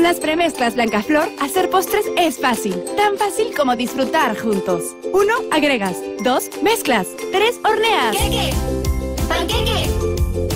Con las premezclas Blancaflor, hacer postres es fácil. Tan fácil como disfrutar juntos. Uno, agregas. Dos, mezclas. Tres, horneas. ¡Queque! ¡Panqueque!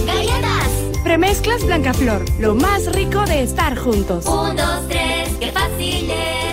¡Galletas! Premezclas Blancaflor, lo más rico de estar juntos. Un, dos, tres, qué fáciles.